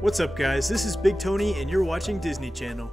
What's up guys, this is Big Tony and you're watching Disney Channel.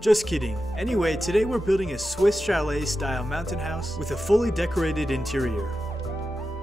Just kidding. Anyway, today we're building a Swiss chalet style mountain house with a fully decorated interior.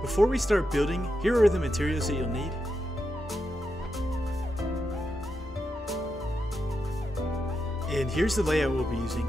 Before we start building, here are the materials that you'll need. And here's the layout we'll be using.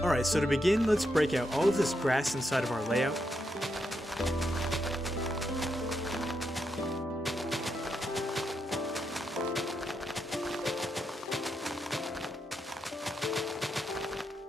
Alright, so to begin, let's break out all of this grass inside of our layout.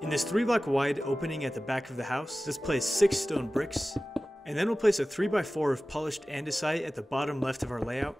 In this 3 block wide opening at the back of the house, let's place 6 stone bricks, and then we'll place a 3x4 of polished andesite at the bottom left of our layout.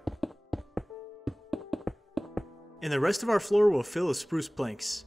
And the rest of our floor will fill with spruce planks.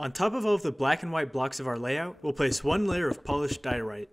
On top of all of the black and white blocks of our layout, we'll place one layer of polished diorite.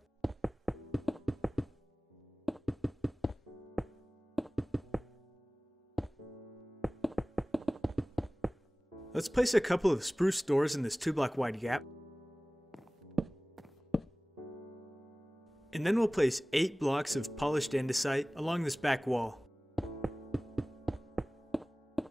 Let's place a couple of spruce doors in this 2 block wide gap. And then we'll place 8 blocks of polished andesite along this back wall.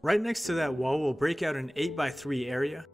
Right next to that wall we'll break out an 8x3 area.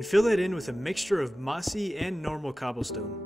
And fill that in with a mixture of mossy and normal cobblestone.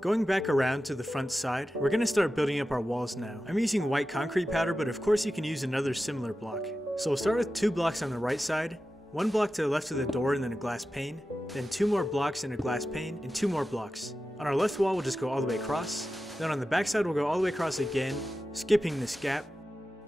Going back around to the front side, we're going to start building up our walls now. I'm using white concrete powder, but of course you can use another similar block. So we'll start with two blocks on the right side, one block to the left of the door and then a glass pane, then two more blocks and a glass pane, and two more blocks. On our left wall we'll just go all the way across, then on the back side we'll go all the way across again, skipping this gap,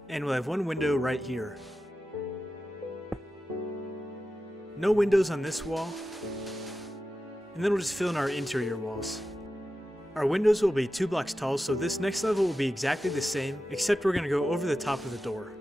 and we'll have one window right here. No windows on this wall, and then we'll just fill in our interior walls. Our windows will be 2 blocks tall, so this next level will be exactly the same, except we're going to go over the top of the door.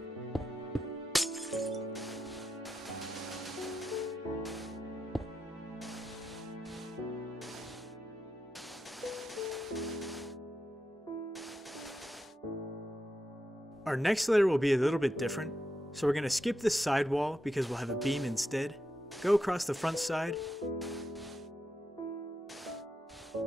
Next layer will be a little bit different, so we're going to skip this side wall because we'll have a beam instead, go across the front side,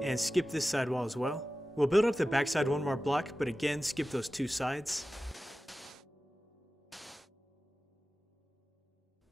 and skip this side wall as well. We'll build up the backside one more block, but again skip those two sides.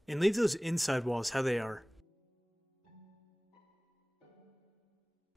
And leave those inside walls how they are.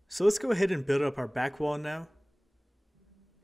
So let's go ahead and build up our back wall now.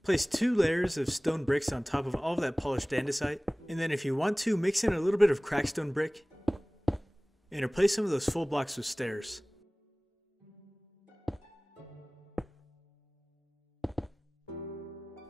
Place two layers of stone bricks on top of all of that polished andesite, and then if you want to, mix in a little bit of cracked stone brick, and replace some of those full blocks with stairs.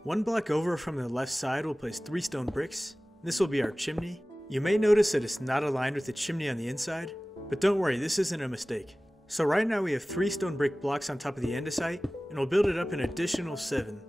One block over from the left side we'll place three stone bricks. This will be our chimney. You may notice that it's not aligned with the chimney on the inside, but don't worry, this isn't a mistake. So right now we have three stone brick blocks on top of the andesite, and we'll build it up an additional seven.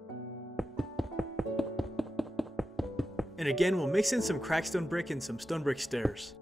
And again, we'll mix in some cracked stone brick and some stone brick stairs.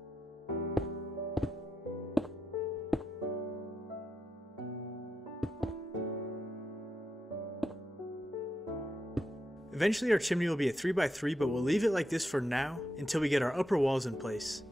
Eventually our chimney will be a 3x3 but we'll leave it like this for now until we get our upper walls in place.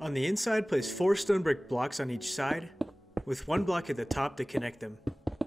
On the inside place 4 stone brick blocks on each side with one block at the top to connect them.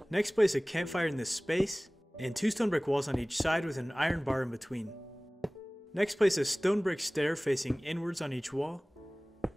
Next place a campfire in this space and 2 stone brick walls on each side with an iron bar in between. Next place a stone brick stair facing inwards on each wall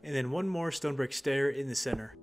and then one more stone brick stair in the center.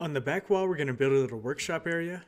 On the back wall we're going to build a little workshop area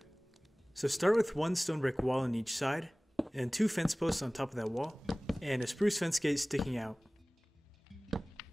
so start with one stone brick wall on each side, and two fence posts on top of that wall, and a spruce fence gate sticking out.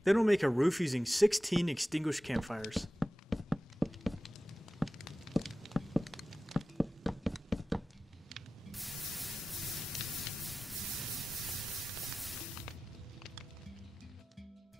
Then we'll make a roof using 16 extinguished campfires.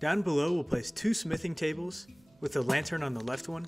Down below we'll place two smithing tables, with a lantern on the left one,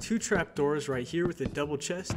two trap doors right here with a double chest,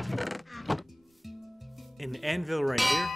an anvil right here,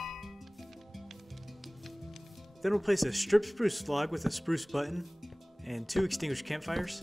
Then we'll place a strip spruce log with a spruce button and two extinguished campfires.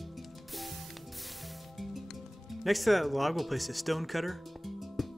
Next to that log, we'll place a stone cutter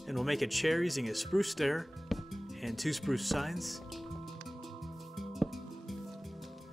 and we'll make a chair using a spruce stair and two spruce signs.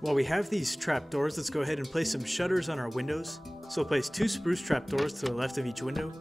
While we have these trapdoors, let's go ahead and place some shutters on our windows. So we'll place two spruce trapdoors to the left of each window.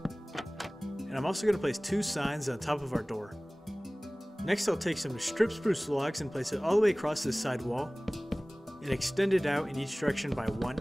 And I'm also going to place two signs on top of our door. Next I'll take some strip spruce logs and place it all the way across this side wall and extend it out in each direction by one.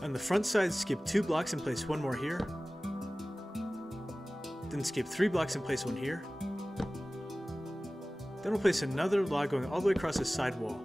On the front side, skip two blocks and place one more here. Then skip three blocks and place one here. Then we'll place another log going all the way across the side wall.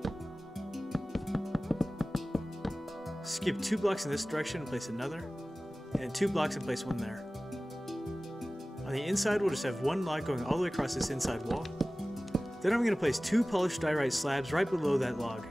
Skip two blocks in this direction and place another, and two blocks and place one there. On the inside, we'll just have one log going all the way across this inside wall. Then I'm going to place two polished diorite slabs right below that log.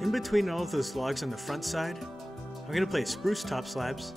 In between all of those logs on the front side, I'm going to place spruce top slabs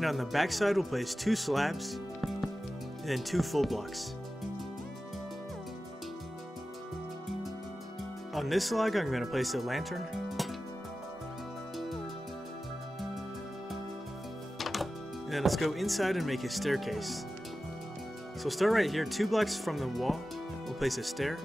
And on the back side, we'll place two slabs and then two full blocks. On this log, I'm going to place a lantern. And then let's go inside and make a staircase. So we'll start right here, two blocks from the wall, we'll place a stair.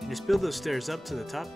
And just build those stairs up to the top.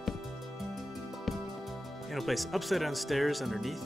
And we'll place upside down stairs underneath.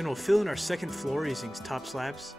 Then we'll fill in our second floor using top slabs.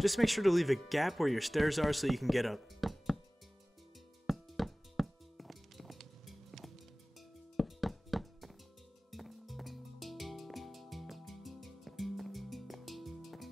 Just make sure to leave a gap where your stairs are so you can get up.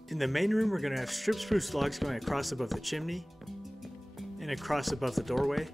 In the main room, we're going to have strip spruce logs going across above the chimney and across above the doorway.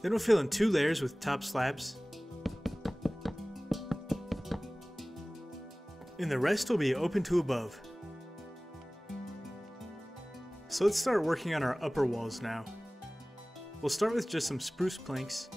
Then we'll fill in two layers with top slabs and the rest will be open to above. So let's start working on our upper walls now. We'll start with just some spruce planks,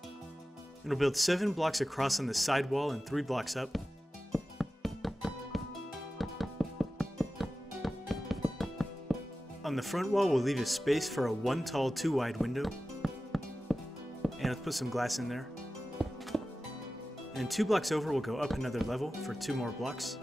and we'll build 7 blocks across on the side wall and 3 blocks up. On the front wall we'll leave a space for a 1 tall 2 wide window, and let's put some glass in there. And two blocks over, we'll go up another level for two more blocks.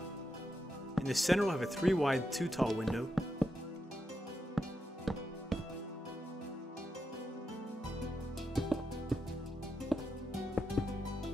In the center, we'll have a three wide, two tall window.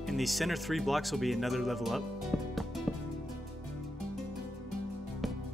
In the center three blocks will be another level up.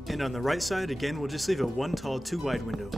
And on the right side, again, we'll just leave a one tall, two wide window.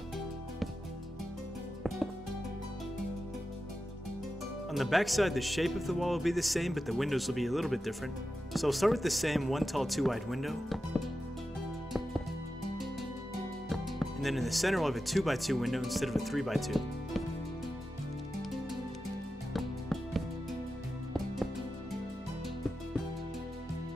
On the back side, the shape of the wall will be the same, but the windows will be a little bit different. So I'll start with the same one tall, two wide window. And then in the center, we'll have a 2 by 2 window instead of a 3 by 2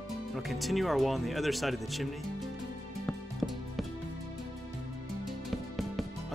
And we'll continue our wall on the other side of the chimney.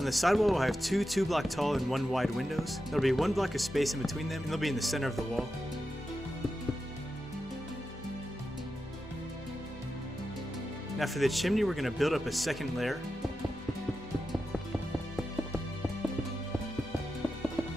The sidewall we'll have two 2 block tall and 1 wide windows. There'll be 1 block of space in between them, and they'll be in the center of the wall. Now for the chimney, we're going to build up a second layer.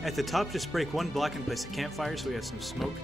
At the top, just break one block and place a campfire so we have some smoke.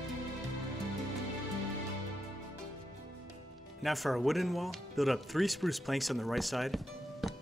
Now for our wooden wall, build up three spruce planks on the right side,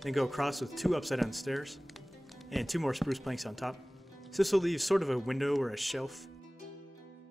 then go across with two upside down stairs, and two more spruce planks on top. So this will leave sort of a window or a shelf.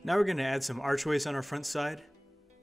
Now we're going to add some archways on our front side.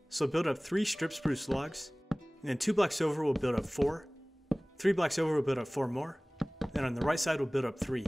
So build up three strip spruce logs, and then two blocks over we'll build up four. Three blocks over we'll build up four more. and on the right side we'll build up three.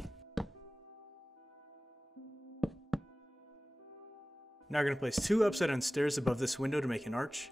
Now we're going to place two upside down stairs above this window to make an arch.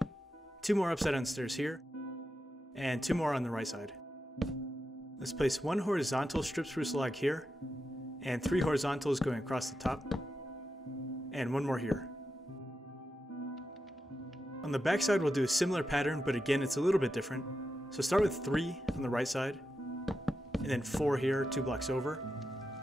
Two more upside down stairs here, and two more on the right side. Let's place one horizontal strip spruce log here, and three horizontals going across the top, and one more here. On the back side, we'll do a similar pattern, but again, it's a little bit different. So start with three on the right side, and then four here, two blocks over.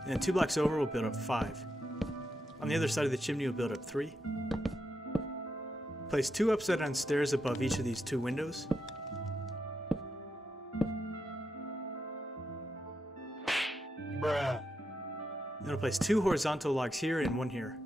And then two blocks over, we'll build up five. On the other side of the chimney, we'll build up three. Place two upside down stairs above each of these two windows. We'll place two horizontal logs here and one here.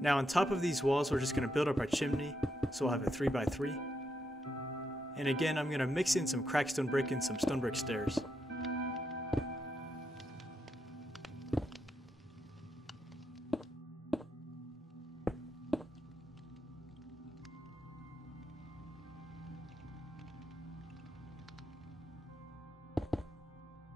Now on top of these walls, we're just going to build up our chimney, so we'll have a 3x3. And again, I'm going to mix in some cracked stone brick and some stone brick stairs.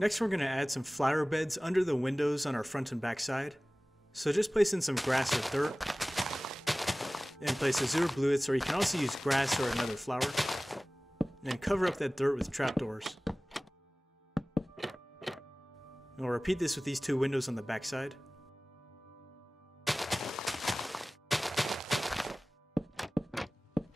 Next we're going to add some flower beds under the windows on our front and back side. So just place in some grass or dirt, and place azure bluets or you can also use grass or another flower. And cover up that dirt with trapdoors. And we'll repeat this with these two windows on the back side.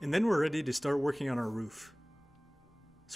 And then we're ready to start working on our roof.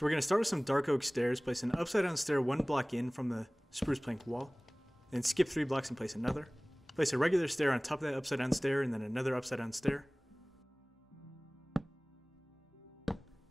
So we're going to start with some dark oak stairs, place an upside down stair one block in from the spruce plank wall, then skip three blocks and place another. Place a regular stair on top of that upside down stair and then another upside down stair.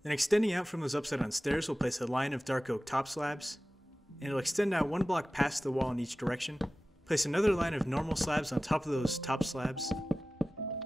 Then extending out from those upside down stairs, we'll place a line of dark oak top slabs, and it'll extend out one block past the wall in each direction. Place another line of normal slabs on top of those top slabs,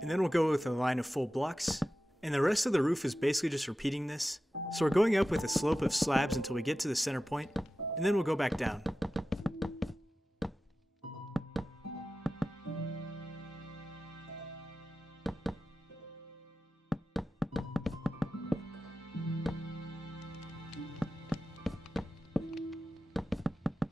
and then we'll go with a line of full blocks, and the rest of the roof is basically just repeating this. So we're going up with a slope of slabs until we get to the center point, and then we'll go back down.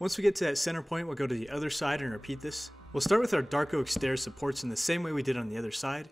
Once we get to that center point, we'll go to the other side and repeat this. We'll start with our dark oak stair supports in the same way we did on the other side.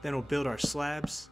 Then we'll build our slabs.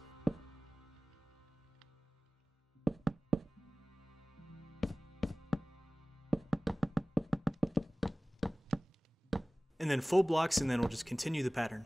And then full blocks and then we'll just continue the pattern.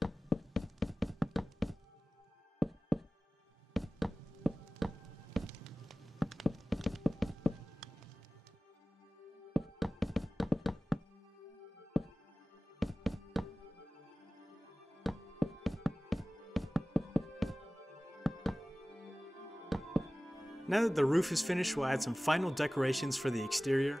Now that the roof is finished, we'll add some final decorations for the exterior.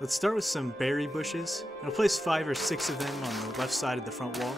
Let's start with some berry bushes. I'll place five or six of them on the left side of the front wall.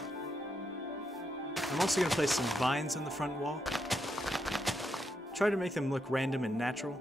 I'm also going to place some vines on the front wall. Try to make them look random and natural.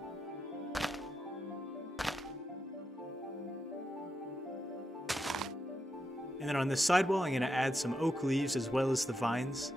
And then on this side wall, I'm going to add some oak leaves as well as the vines.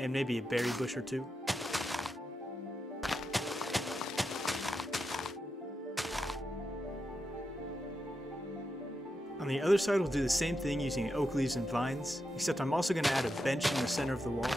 And maybe a berry bush or two. On the other side, we'll do the same thing using oak leaves and vines, except I'm also going to add a bench in the center of the wall.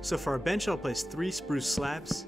So for our bench, I'll place three spruce slabs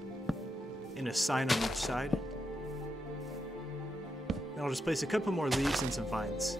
and a sign on each side. Then I'll just place a couple more leaves and some vines.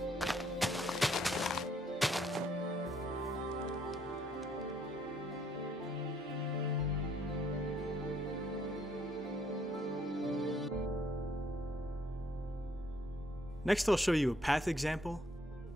Next I'll show you a path example.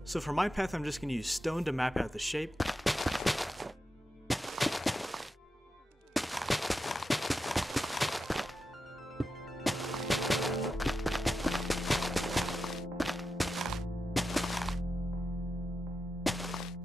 So for my path I'm just going to use stone to map out the shape.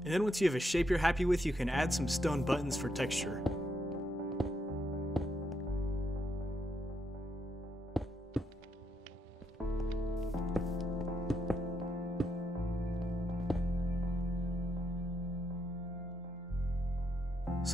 And then once you have a shape you're happy with, you can add some stone buttons for texture.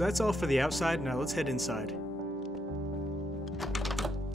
So that's all for the outside, now let's head inside.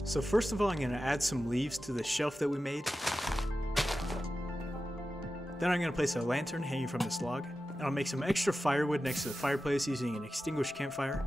So first of all, I'm going to add some leaves to the shelf that we made. Then I'm going to place a lantern hanging from this log, and I'll make some extra firewood next to the fireplace using an extinguished campfire.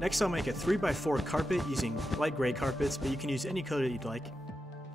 Next I'll make a 3x4 carpet using light gray carpets, but you can use any color that you'd like.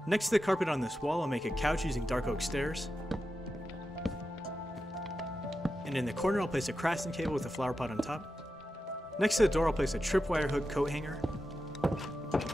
Next to the carpet on this wall I'll make a couch using dark oak stairs. And in the corner I'll place a crafting table with a flower pot on top. Next to the door I'll place a tripwire hook coat hanger.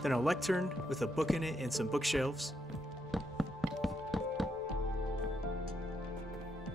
Then a lectern with a book in it and some bookshelves.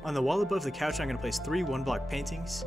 On the wall above the couch I'm going to place three one block paintings.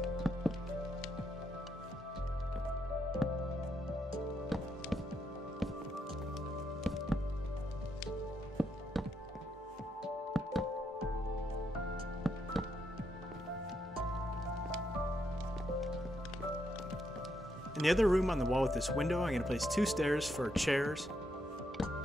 In the other room on the wall with this window, I'm going to place two stairs for chairs,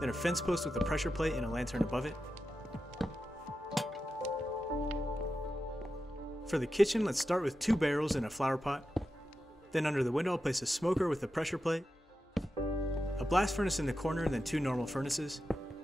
then a fence post with a pressure plate and a lantern above it. For the kitchen, let's start with two barrels and a flower pot. Then under the window, I'll place a smoker with a pressure plate, a blast furnace in the corner, and then two normal furnaces.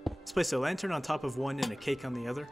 Let's place a lantern on top of one and a cake on the other.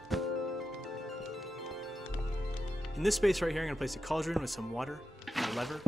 In this space right here, I'm going to place a cauldron with some water and a lever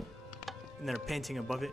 and then a painting above it.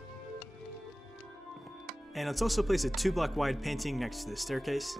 And let's also place a two block wide painting next to the staircase.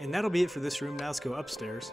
And that'll be it for this room. Now let's go upstairs.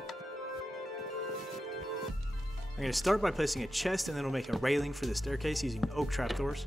I'm going to start by placing a chest and then we'll make a railing for the staircase using oak trapdoors.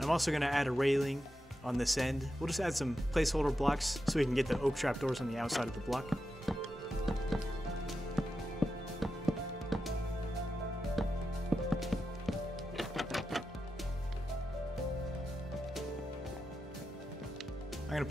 I'm also going to add a railing on this end. We'll just add some placeholder blocks so we can get the oak trapdoors on the outside of the block.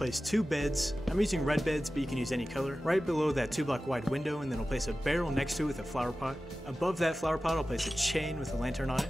Place two beds. I'm using red beds, but you can use any color. Right below that two block wide window, and then I'll place a barrel next to it with a flower pot. Above that flower pot, I'll place a chain with a lantern on it.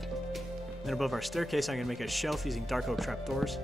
Then above our staircase, I'm going to make a shelf using dark oak trapdoors.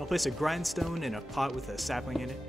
I'll place a grindstone and a pot with a sapling in it.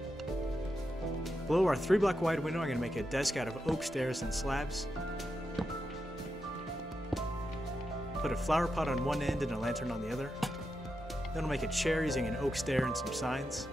Below our three block wide window, I'm going to make a desk out of oak stairs and slabs. Put a flower pot on one end and a lantern on the other. Then I'll make a chair using an oak stair and some signs.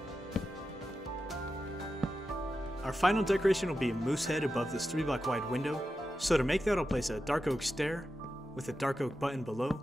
Our final decoration will be a moose head above this 3 block wide window. So to make that I'll place a dark oak stair with a dark oak button below,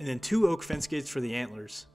and then two oak fence gates for the antlers.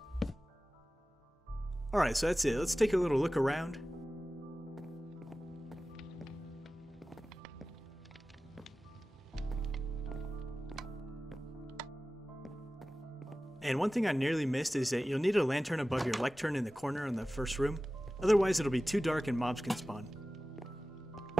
Alright, so that's it. Let's take a little look around. And one thing I nearly missed is that you'll need a lantern above your lectern in the corner in the first room. Otherwise it'll be too dark and mobs can spawn.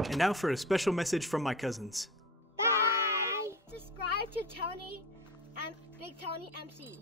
And now for a special message from my cousins. Bye! Subscribe to Tony, um, Big Tony MC.